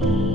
Bye.